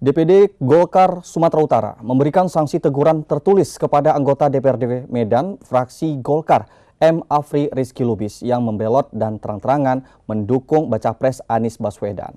DPD Golkar Sumatera Utara memberikan sanksi teguran tertulis kepada anggota DPRD Medan fraksi Golkar M. Afri Rizky Lubis yang membelot dan terang-terangan mendukung baca pres Anies Baswedan.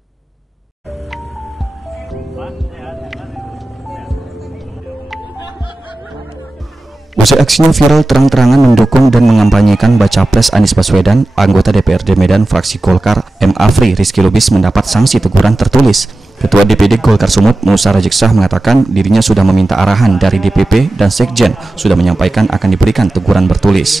Usai aksinya viral terang-terangan mendukung dan mengampanyekan baca pres Anies Baswedan, anggota DPRD Medan fraksi Golkar M. Afri Rizky Lubis mendapat sanksi teguran tertulis. Ketua DPD Golkar Sumut Musa Rajeksah mengatakan dirinya sudah meminta arahan dari DPP dan Sekjen sudah menyampaikan akan diberikan teguran bertulis.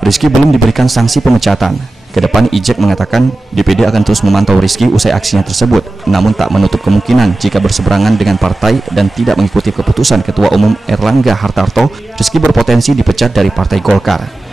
Rizky belum diberikan sanksi pemecatan, Ke depan Ijek mengatakan DPD akan terus memantau Rizky usai aksinya tersebut, namun tak menutup kemungkinan jika berseberangan dengan partai dan tidak mengikuti keputusan Ketua Umum Erlangga Hartarto, Rizky berpotensi dipecat dari Partai Golkar.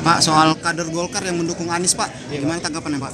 Pak, soal kader Golkar yang mendukung Anies, Pak. Gimana tanggapannya, Pak?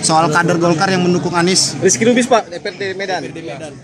Soal kader Golkar yang mendukung Anies. Rizky Lubis, Pak, DPRD Medan. Medan.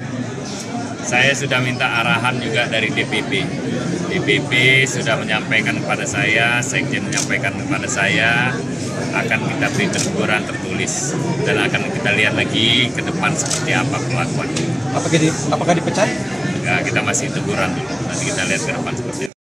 Saya sudah minta arahan juga dari DPP. DPP sudah menyampaikan kepada saya, Sekjen menyampaikan kepada saya, akan kita beri teguran tertulis dan akan kita lihat lagi ke depan seperti apa perlakuan. Apakah, di, apakah dipecat? Ya, kita masih teguran dulu, nanti kita lihat ke depan seperti apa.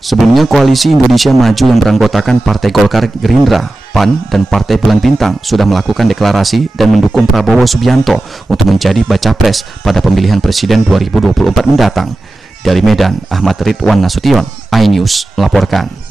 Sebelumnya Koalisi Indonesia Maju yang beranggotakan Partai Golkar Gerindra, PAN, dan Partai Bulan Bintang sudah melakukan deklarasi dan mendukung Prabowo Subianto untuk menjadi baca pres pada pemilihan presiden 2024 mendatang. Dari Medan, Ahmad Ridwan Nasution, iNews melaporkan.